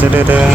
จะดึง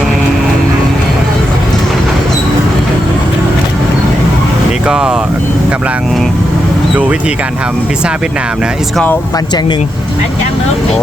นี่ก็กำลังดูวิธีการทำพิซซ่าเวียดนามนะ it's called บันแจงหนึ่ง Bánh tráng nước โอ้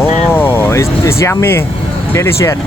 it's, it's yummy delicious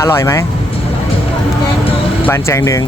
อร่อยไหม บันแจงหนึ่ง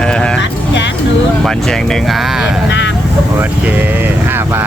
เออฮะ Bánh tráng nước บันแจงหนึ่งอ่า Việt Nam โอเคอ่าไป้า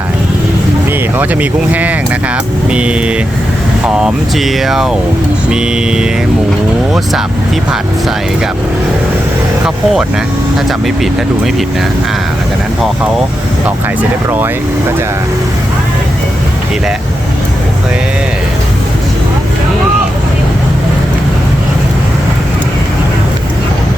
นี่เขาก็จะมีกุ้งแห้งนะครับ มี หอมเจียว มีหมูสับที่ผัดใส่กับข้าวโพดนะ ถ้าจำไม่ผิดถ้าดูไม่ผิดนะ อ่า หลังจากนั้นพอเขาตอกไข่เสร็จเรียบร้อยก็จะดีแล้วโอเคอืม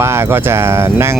ป้า ก็จะนั่ง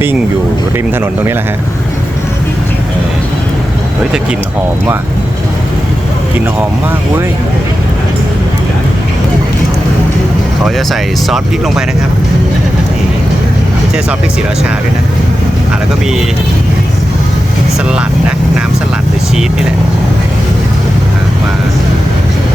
ปิ้งอยู่ริมถนนตรงนี้แหละฮะเฮ้ยแต่กลิ่นหอมว่ะกลิ่นหอมมากเว้ยเขาจะใส่ซอสพริกลงไปนะครับนี่ไม่ใช่ซอสพริกสีราชาด้วยนะอะแล้วก็มีสลัดนะ น้ำสลัดหรือชีสนี่แหละอะมา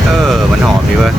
เออ มันหอมดีเว้ย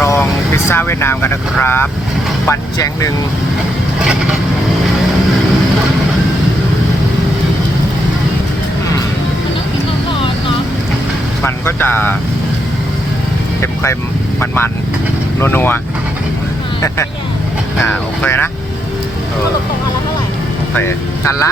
ลองพิซซ่าเวียดนามกันนะครับ ปันแจงหนึ่งอืมมันก็จะเค็มเค็มมันมันๆนัวนัวๆอ่าโอเคนะเออโอเคอันละ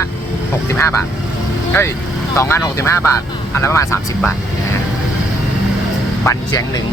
65 บาทเฮ้ยสองอัน65 บาท อันละประมาณ 30 บาทนะฮะปันเชียงหนึ่ง